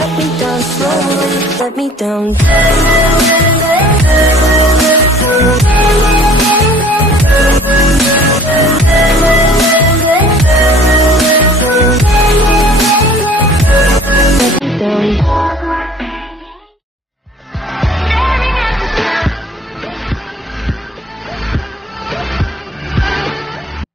let me down slowly, let me down.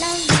love.